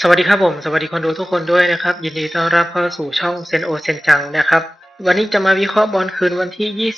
สวัสดีครับผม สวัสดีคนดูทุกคนด้วยนะครับ ยินดีต้อนรับเข้าสู่ช่องเซนโอเซนจังนะครับ วันนี้จะมาวิเคราะห์บอลคืนวันที่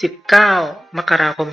29 มกราคม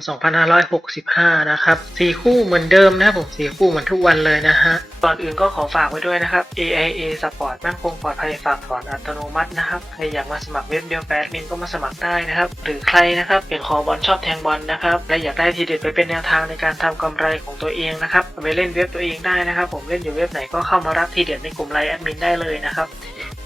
2565 นะครับสี่คู่เหมือนเดิมนะครับผมสี่คู่เหมือนทุกวันเลยนะฮะ ก่อนอื่นก็ขอฝากไว้ด้วยนะครับ AIA Sport มั่นคงปลอดภัยฝากถอนอัตโนมัตินะครับ ใครอยากมาสมัครเว็บเดียวแปดมินก็มาสมัครได้นะครับ หรือใครนะครับเป็นคอบอลชอบแทงบอลนะครับ และอยากได้ทีเด็ดไปเป็นแนวทางในการทำกำไรของตัวเองนะครับเอาไปเล่นเว็บตัวเองได้นะครับ ผมเล่นอยู่เว็บไหนก็เข้ามารับทีเด็ดในกลุ่มไลน์แอดมินได้เลยนะครับ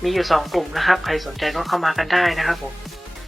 มีอยู่ 2 กลุ่มนะครับ ใครสนใจก็เข้ามากันได้นะครับผม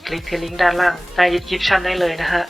คลิกที่ลิงก์ด้านล่างใต้ดีสคริปชันได้เลยนะฮะ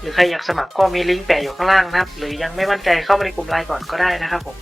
หรือใครอยากสมัครก็มีลิงก์แปะอยู่ข้างล่างนะครับ หรือยังไม่มั่นใจเข้ามาในกลุ่มไลน์ก่อนก็ได้นะครับผม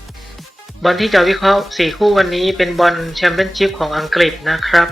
บอลที่จะวิเคราะห์ 4 คู่วันนี้เป็นบอลแชมเปี้ยนชิพของอังกฤษนะครับ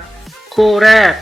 คู่แรก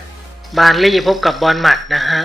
บาร์ลี่พบกับบอลหมัดนะฮะ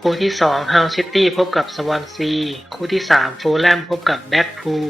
คู่ที่2 Hull City พบกับสวอนซี คู่ที่3ฟูลแลมพบกับแบ็กพูล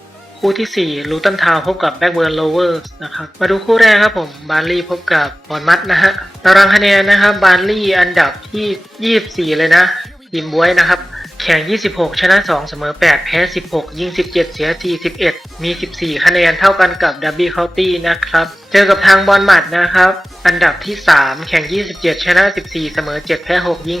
คู่ที่ 4 ลูตันทาวพบกับแบ็กเบิร์นโลเวอร์สนะครับ มาดูคู่แรกครับผม บาร์ลี่พบกับบอลมัดนะฮะ ตารางคะแนนนะครับ บาร์ลี่อันดับที่ 24 เลยนะทีมบวยนะครับ แข่ง 26 ชนะ 2 เสมอ 8 แพ้ 16 ยิง 17 เสีย 41 มี 14 คะแนนเท่ากันกับดับบี้เคาน์ตี้นะครับ เจอกับทางบอลหมัดนะครับ อันดับที่ 3 แข่ง 27 ชนะ 14 เสมอ 7 แพ้ 6 ยิง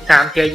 43 เสีย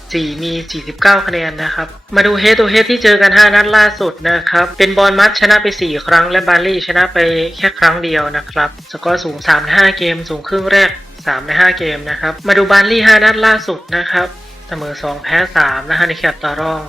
24 มี 49 คะแนนนะครับ มาดูเฮ d ตัวเฮ d ที่เจอกัน 5 นัดล่าสุดนะครับ เป็นบอลมัดชนะไป 4 ครั้ง และบาร์ลี่ชนะไปแค่ครั้งเดียวนะครับ สกอร์สูง 3-5 เกม สูงครึ่งแรก 3 ใน 5 เกมนะครับ มาดูบาร์ลี่ 5 นัดล่าสุดนะครับ เสมอ 2 แพ้ 3 นะฮะในแคปต่อรอง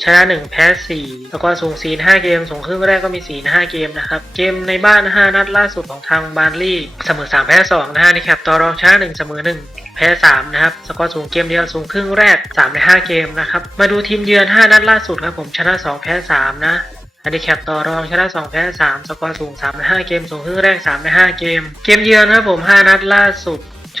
ชนะ 1 แพ้ 4 แล้วก็สูง4 5เกมสูงครึ่งแรกก็มี4 5เกมนะครับ เกมในบ้าน 5 นัดล่าสุดของทางบาร์ลี่เสมอ 3 แพ้ 2 นะฮะในแคปต่อรองชนะ 1 เสมอ 1แพ้ 3 นะครับ สกอร์สูงเกมเดียวสูงครึ่งแรก 3 ใน 5 เกมนะครับ มาดูทีมเยือน 5 นัดล่าสุดครับผมชนะ 2 แพ้ 3 นะอันนี้แคปต่อรองชนะ 2 แพ้ 3 สกอร์สูง3ใน5เกม สูงครึ่งแรก 3 ใน 5 เกม เกมเยือนครับผม 5 นัดล่าสุด ช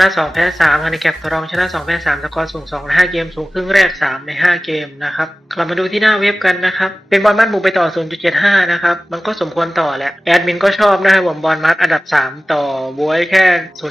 นะ2แพ้3ฮันแคปตรองชนะ2แพ้3สกอร์สูง2ใน5เกมสูงครึ่งแรก3ใน5เกมนะครับกลับมาดูที่หน้าเว็บกันนะครับเป็นบอลมัดหมู่ไปต่อ 0.75 นะครับ มันก็สมควรต่อแหละแอดมินก็ชอบนะครับผมบอลมัดอันดับ 3 ต่อบวยแค่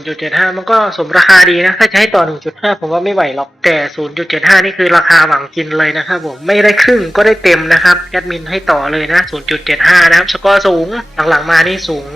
0.75 มันก็สมราคาดีนะ ถ้าจะให้ต่อ 1.5 ผมว่าไม่ไหวหรอกแต่ 0.75 นี่คือราคาหวังกินเลยนะครับผมไม่ได้ครึ่งก็ได้เต็มนะครับแอดมินให้ต่อเลยนะ 0.75 นะครับสกอร์สูงหลังๆมานี่สูง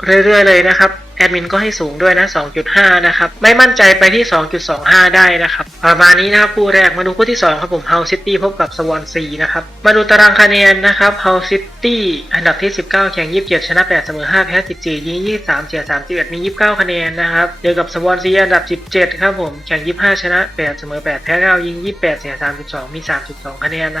เรื่อยๆเลยนะครับ ดมินก็ให้สูงด้วยนะ 2.5 นะครับ ไม่มั่นใจไปที่ 2.25 ได้นะครับ ประมาณนี้นะครับคู่แรกมาดูคู่ที่ 2 ครับผม Hull City พบกับ Swansea นะครับ มาดูตารางคะแนนนะครับ Hull City อันดับที่ 19 แข่ง 27 ชนะ 8 เสมอ 5 แพ้ 14 ยิง 23 เสีย 31 มี 29 คะแนนนะครับ เจอกับ Swansea อันดับ 17 ครับผม แข่ง 25 ชนะ 8 เสมอ 8 แพ้ 9 ยิง 28 เสีย 32 มี 32 คะแนนน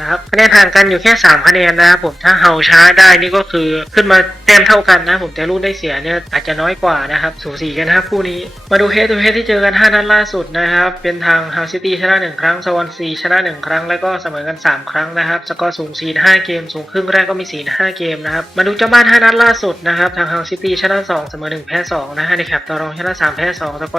ะครับ คะแนนห่างกันอยู่แค่ 3 คะแนนนะครับผม ถ้า Hull ช้าได้นี่ก็คือขึ้นมาแต้มเท่ากันนะผม แต่ลูกได้เสียเนี่ยอาจจะน้อยกว่านะครับสูสีกันนะครับคู่นี้ มาดูเฮด o ูเฮดที่เจอกัน 5 นัดล่าสุดนะครับ เป็นทาง Hull City ชนะ 1 ครั้ง Swansea ชนะ 1 ครั้ง แล้วก็เสมอกัน 3 ครั้งนะครับ สกอร์สูง4-5เกม สูงครึ่งแรกก็มี4-5เกมนะครับ มาดูเจ้าบ้าน 5 นัดล่าสุดนะครับ ทาง Hull City ชนะ 2 เสมอ 1 แพ้ 2 นะฮะในแคปต่อรองชนะ 3 แพ้ 2 สกอ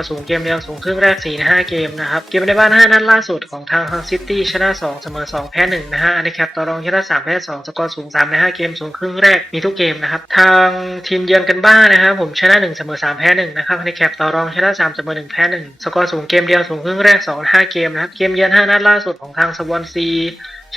ร์สูงเกมเดียวสูงครึ่งแรก4-5เกมนะครับ เกมในบ้าน 5 นัดล่าสุดของทาง Hull City ชนะ 2 เสมอ 2 แพ้ 1 นะฮะในแคปต่อรองชนะ 3 แพ้ 2 สกอร์สูง3ใน5เกม สูงครึ่งแรกมีทุกเกมนะครับ ทางทีมเยือนกันบ้านนะครับผมชนะ 1 เสมอ3แพ้1นะครับในแคปต่อรองชนะ3เสมอ1แพ้1สกอร์สูงเกมเดียวสูงครึ่งแรก2 5เกมนะครับเกมเยือน5นัดล่าสุดของทางสวอนซี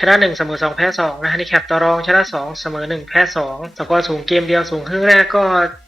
ชนะ1เสมอ2แพ้2นะฮะในแคปต่อรองชนะ2เสมอ1แพ้2สกอร์สูงเกมเดียวสูงครึ่งแรกก็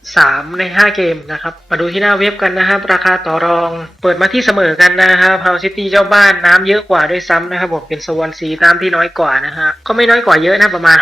3 ใน 5 เกมนะครับ มาดูที่หน้าเว็บกันนะครับราคาต่อรองเปิดมาที่เสมอกันนะครับพาวซิตี้เจ้าบ้านน้ำเยอะกว่าด้วยซ้ำนะครับผมเป็นสวอนซีน้ำที่น้อยกว่านะฮะก็ไม่น้อยกว่าเยอะนะประมาณ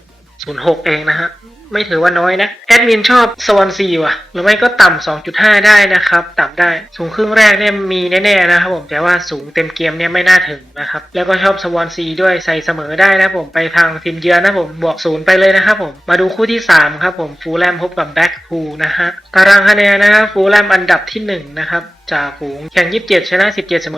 60.06 เองนะฮะ ไม่ถือว่าน้อยนะ แอดมินชอบสวอนซีว่ะ หรือไม่ก็ต่ำ 2.5 ได้นะครับ ต่ำได้ สูงครึ่งแรกเนี่ยมีแน่ๆนะครับผม แต่ว่าสูงเต็มเกมเนี่ยไม่น่าถึงนะครับ แล้วก็ชอบสวอนซีด้วยใส่เสมอได้นะผม ไปทางทีมเยือนนะผม บวกศูนย์ไปเลยนะครับผม มาดูคู่ที่ 3 ครับผม ฟูลแลมพบกับแบ็กพูลนะฮะ ตารางคะแนนนะครับ ฟูลแลมอันดับที่ 1 นะครับ จ่าฝูงแข่ง 27 ชนะ 17 เสม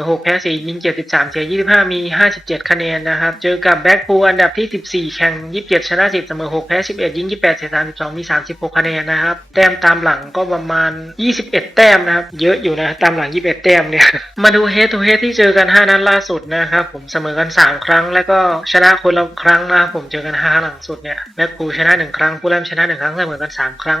อ 6 แพ้ 4 ยิง 73 เสีย 25 มี 57 คะแนนนะครับ เจอกับแบ็กพูอันดับที่ 14 แข่ง 27 ชนะ 10 เสมอ 6 แพ้ 11 ยิง 28 เสีย 32 มี 36 คะแนนนะครับ แต้มตามหลังก็ประมาณ 21 แต้มนะครับ เยอะอยู่นะ ตามหลัง 21 แต้มเนี่ย มาดูเฮดทูเฮดที่เจอกัน 5 นัดล่าสุดนะครับ ผมเสมอกัน 3 ครั้ง แล้วก็ชนะคนละครั้งนะครับ ผมเจอกัน 5 หลังสุดเนี่ยแบ็กพูชนะ 1 ครั้งผู้เล่นชนะ 1 ครั้งเสมอกัน 3 ครั้ง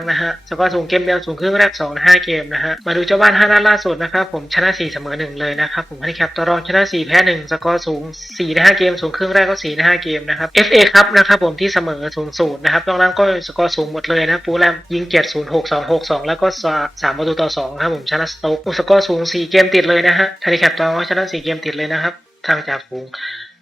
นะฮะสกอร์สูงเกมเดียวสูงครึ่งแรก2 5 เกมนะฮะ มาดูเจ้าบ้าน 5 นัดล่าสุดดนะครับผมชนะ 4 เสมอ 1 เลยนะครับผมฮันนี่ครับตัวรองชนะ 4 แพ้ 1 สกอร์สูง 4 ใน 5 เกม สูงครึ่งแรกก็ 4 ใน 5 เกมนะครับ FA ครับนะครับผมที่เสมอ0 0นะครับนอกนั้นก็สกอร์สูงหมดเลยนะฟูแลมยิง 7 0 6 2 6 2 แล้วก็ 3 ประตูต่อ2ครับผมชนะสโต๊กสกอร์สูง 4 เกมติดเลยนะฮะฮันนี่ครับตัวรองชนะ 4 เกมติดเลยนะครับทางจ่าฝูง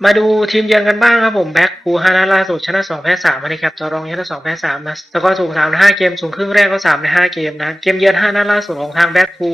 มาดูทีมเยือนกันบ้างครับผมแบ็คพูฮานาล่าสุดชนะ2แพ้3มาเลยครับจอรองชนะ2แพ้3นะสกอร์สูง3ใน5เกมสูงครึ่งแรกก็3ใน5เกมนะเกมเยือน5นัดล่าสุดของทางแบ็คพู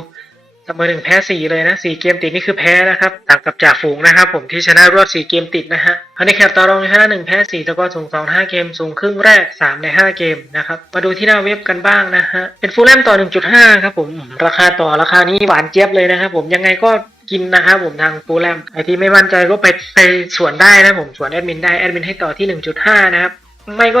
เสมอ1แพ้4เลยนะ4เกมติดนี่คือแพ้นะครับ ต่างกับจ่าฝูงนะครับ ผมที่ชนะรวด4เกมติดนะฮะฮันนี่ครับจอรองชนะ1แพ้สี่สกอร์สูง2 5เกมสูงครึ่งแรก3ใน5เกมนะครับ มาดูที่หน้าเว็บกันบ้างนะฮะ เป็นฟูลแลมต่อ1.5ครับผม ราคาต่อราคานี้หวานเจี๊ยบเลยนะครับผมยังไงก็กินนะครับผมทางฟูลแลมไอที่ไม่มั่นใจก็ไปไปสวนได้นะผมสวนแอดมินได้แอดมินให้ต่อที่1.5นะครับ ไม่ก็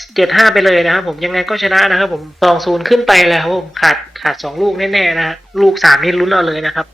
1.75ไปเลยนะครับผมยังไงก็ชนะนะครับผม2 0ขึ้นไปแล้วครับผมขาดขาด2ลูกแน่ๆนะฮะลูก3นี่ลุ้นเอาเลยนะครับ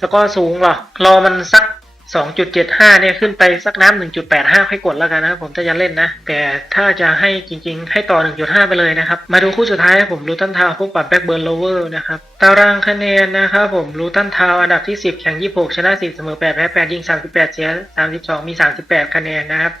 สกอร์สูงหรอรอมันสัก2.75เนี่ยขึ้นไปสักน้ำ1.85ค่อยกดแล้วกันนะครับผมถ้าจะเล่นนะ แต่ถ้าจะให้จริงๆ ให้ต่อ1.5ไปเลยนะครับ มาดูคู่สุดท้ายครับผมลูตันทาวพบกับแบ็กเบิร์นโลเวอร์นะครับตารางคะแนนนะครับผมลูตันทาวอันดับที่10แข่ง26ชนะ10เสมอ8แพ้8ยิง38เสีย32มี38คะแนนนะครับ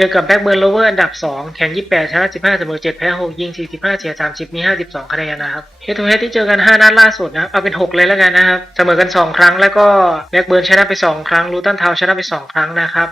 เจอกับแบ็กเบิร์นโลเวอร์อันดับ 2 แข่ง 28 ชนะ 15เสมอ7 แพ้ 6 ยิง 45 เสีย 30 มี 52 คะแนนนะครับเฮดทูเฮดที่เจอกัน 5 นัดล่าสุดนะเอาเป็น 6 เลยแล้วกันนะครับ เสมอกัน 2 ครั้ง แล้วก็แบ็กเบิร์นชนะไป 2 ครั้ง ลูตันทาวชนะไป 2 ครั้งนะครับ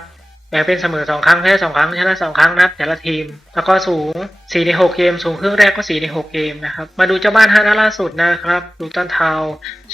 แบ่งเป็นเสมอ 2 ครั้ง แพ้ 2 ครั้ง ชนะ 2 ครั้งนะครับแต่ละทีม แล้วก็สูง 4 ใน 6 เกม สูงครึ่งแรกก็ 4 ใน 6 เกมนะครับ มาดูเจ้าบ้าน5นัดล่าสุดนะครับ ลูตันทาว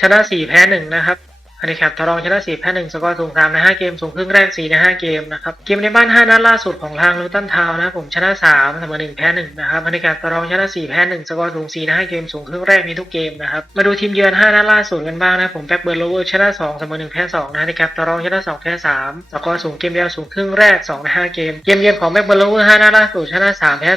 ชนะ 4 แพ้ 1 นะครับ อันนี้ครับตารองชนะ4แพ้1สกอร์สูง3ใน 5 เกม สูงครึ่งแรก 4 ใน 5 เกมนะครับ เกมในบ้าน 5 นัดล่าสุดของทางลูตันทาวนะผมชนะ3เสมอ1แพ้1นะครับอันนี้ครับตารองชนะ4แพ้1สกอร์สูง4ใน 5 เกม สูงครึ่งแรกมีทุกเกมนะครับ มาดูทีมเยือน 5 นัดล่าสุดกันบ้างนะผมแบ็กเบิร์นโลเวอร์ชนะ2เสมอ1แพ้2นะนะครับตารองชนะ2แพ้3สกอร์สูงเกมเดียวสูงครึ่งแรก2ใน5เกม เกมเยือนของแบ็กเบิร์นโลเวอร์5นัดล่าสุดชนะ3แพ้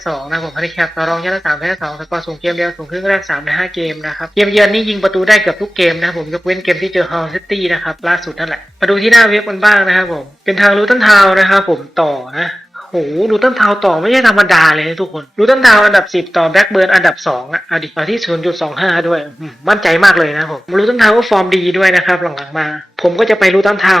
2นะผมอันนี้ครับตารองชนะ3แพ้2สกอร์สูงเกมเดียวสูงครึ่งแรก3ใน5เกมนะครับเกมเยือนนี่ยิงประตูได้เกือบทุกเกมนะผมยกเว้นเกมที่เจอฮอลซิตนะครับล่าสุดนั่นแหละ มาดูที่หน้าเว็บกันบ้างนะครับผม เป็นทางรูตันทาวนะครับผมต่อนะโหรูตันทาวต่อไม่ใช่ธรรมดาเลยนะทุกคนรูตันทาวอันดับ 10 ต่อแบ็กเบิร์นอันดับ 2อะอดิเอาที่ 0.25 ด้วยมมั่นใจมากเลยนะผมรูตันทาวก็ฟอร์มดีด้วยนะครับหลังๆมา ผมก็จะไปรูตันทาว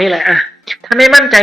นี่แหละอะ ถ้าไม่มั่นใจ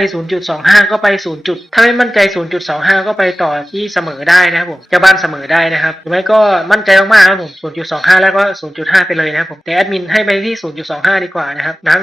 0.25 ก็ไป 0. จุด ถ้าไม่มั่นใจ 0.25 ก็ไปต่อที่เสมอได้นะครับผมจ้าบ้านเสมอได้นะครับหรือไม่ก็มั่นใจมากๆครับผม 0.25 แล้วก็ 0.5 ไปเลยนะครับผม แต่แอดมินให้ไปที่ 0.25 ดีกว่านะครับนั้น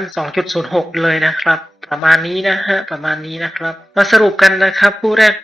2.06 เลยนะครับ ประมาณนี้นะฮะ ประมาณนี้นะครับ มาสรุปกันนะครับคู่แรก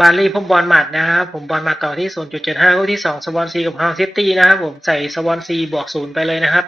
บาร์ลีพบบอลหมัดนะครับผมบอลมัดต่อที่ 0.75 คู่ที่ 2 สวอนซีกับฮาวซิตี้นะครับผมใส่สวอนซีบวก 0 ไปเลยนะครับ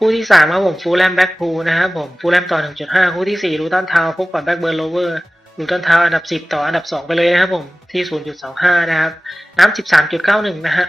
คู่ที่3ครับผมฟูลแลมแบ็กพูนะครับผมฟูลแลมต่อ 1.5 คู่ที่4รูตันทาวพบกับแบ็กเบิร์นโลเวอร์รูตันทาวอันดับ 10 ต่ออันดับ 2 ไปเลยนะครับผมที่ 0.25 นะครับ น้ำ 13.91 นะฮะ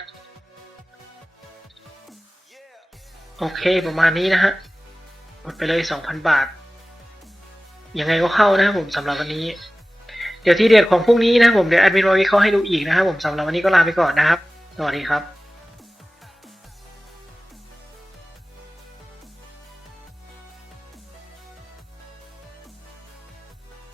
โอเคประมาณนี้นะฮะหมดไปเลย 2,000 บาท ยังไงก็เข้านะครับผมสำหรับวันนี้ เดี๋ยวที่เด็ดของพรุ่งนี้นะครับผมเดี๋ยวแอดมินวอวิเคราะห์ให้ดูอีกนะครับผมสำหรับวันนี้ก็ลาไปก่อนนะครับ สวัสดีครับ